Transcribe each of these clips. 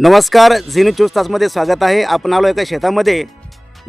नमस्कार झिनी चोवीस तासमध्ये स्वागत आहे. आपण आलो एका शेतामध्ये.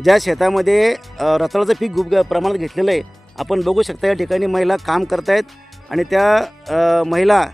ज्या शेतामध्ये रताळाचं पीक खूप प्रमाणात घेतलेलं आहे. आपण बघू शकता या ठिकाणी महिला काम करतायत आणि त्या महिला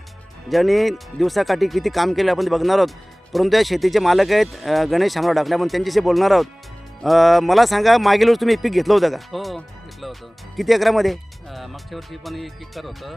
ज्यांनी दिवसाकाठी किती काम केले आपण ते बघणार आहोत. परंतु या शेतीचे मालक आहेत गणेश शामराव डाकणे आपण त्यांच्याशी बोलणार आहोत. मला सांगा मागील वर्षी तुम्ही पीक घेतलं होतं का? हो घेतलं होतं. किती एकरामध्ये? मागच्या वर्षी पण एक एकर होतं.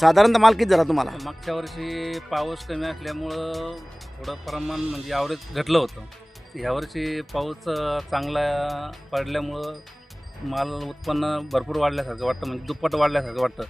साधारणतः माल किती झाला तुम्हाला? मागच्या वर्षी पाऊस कमी असल्यामुळं थोडं प्रमाण म्हणजे आवरेज घटलं होतं. ह्यावर्षी पाऊस चांगला पडल्यामुळं माल उत्पन्न भरपूर वाढल्यासारखं वाटतं म्हणजे दुप्पट वाढल्यासारखं वाटतं.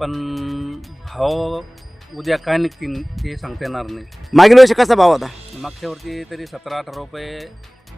पण भाव उद्या काय निघतील ते सांगता येणार नाही. मागील वर्षी कसा भाव होता? मागच्या वर्षी तरी सतरा अठरा रुपये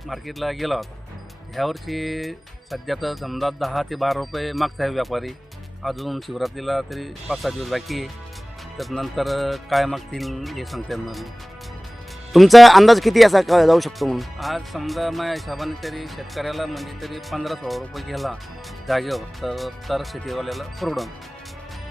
मार्केटला गेला होता. ह्या वर्षी सध्या तर समजा दहा ते बारा रुपये मागचा आहे व्यापारी. अजून शिवरात्रीला तरी पाच सहा दिवस बाकी आहे. तर नंतर काय मागतील हे सांगता येणार नाही. तुमचा अंदाज किती असा क- जाऊ शकतो म्हणून? आज समजा माझ्या हिशोबाने तरी शेतकऱ्याला म्हणजे तरी पंधरा सोळा रुपये गेला जागेवर तर तर शेतीवाल्याला परवडन.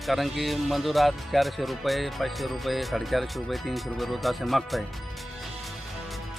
कारण की मजूर आज चारशे रुपये पाचशे रुपये साडेचारशे रुपये तीनशे रुपये रोज असे मागताय.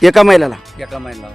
एका महिन्याला एका महिन्याला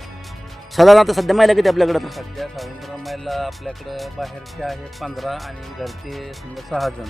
साधारण आता सध्या महिला किती आपल्याकडे आता? सध्या साधारण महिला आपल्याकडं बाहेरचे आहेत पंधरा आणि घरचे समजा सहा जण.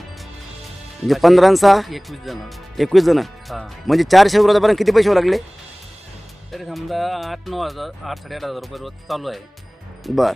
म्हणजे पंधरा आणि सहा एकवीस जण. एकवीस जण. हा. म्हणजे चारशे रुपयापर्यंत किती पैसे लागले? तरी समजा आठ नऊ हजार आठ साडेआठ हजार रुपये रोज चालू आहे. बर.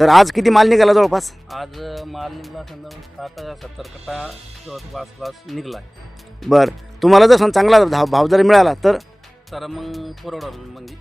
तर आज किती माल निघाला जवळपास? आज माल निघला समजा साठ सत्तर कट्टा जवळपास पास निघला आहे. बर. तुम्हाला जर सम- चांगला भाव भाव जर मिळाला तर? तर मग परवडल म्हणजे.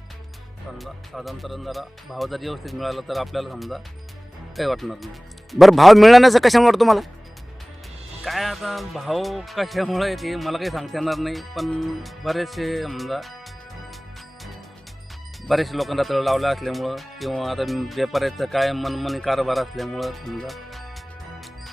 समजा साधारणतः जरा भाव जर व्यवस्थित मिळाला तर आपल्याला समजा काही वाटणार नाही. बरं भाव मिळण्याचं कशामुळे वाटतं तुम्हाला? काय आता भाव कशामुळे येते मला काही सांगता येणार नाही पण बरेचसे समजा बरेचसे लोकांना तळ लावलं असल्यामुळं किंवा आता व्यापाऱ्याचं काय मनमनी कारभार असल्यामुळं समजा.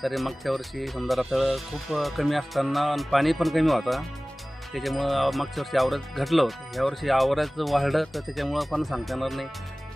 तरी मागच्या वर्षी समजा रताळ खूप कमी असताना आणि पाणी पण कमी होता. त्याच्यामुळं मागच्या वर्षी आवरेज घटलं होतं. ह्या वर्षी आवरेज वाढलं तर त्याच्यामुळं पण सांगता येणार नाही.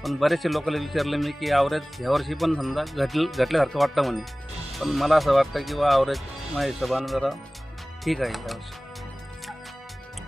पण बरेचसे लोकांना विचारलं मी की आवरेज ह्या वर्षी पण समजा घटल घटल्यासारखं वाटतं म्हणे. पण मला असं वाटतं की बा आवरेज हिशोबानं जरा ठीक आहे यावर्षी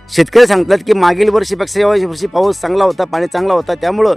शेतकरी सांगतात की मागील वर्षीपेक्षा या वर्षी पाऊस चांगला होता पाणी चांगला होता त्यामुळं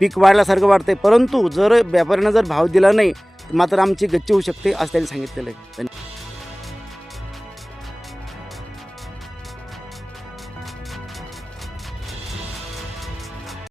पीक वाढल्यासारखं वाढतंय. परंतु जर व्यापाऱ्यांना जर भाव दिला नाही तर मात्र आमची गच्ची होऊ शकते असं त्यांनी सांगितलेलं आहे. धन्यवाद.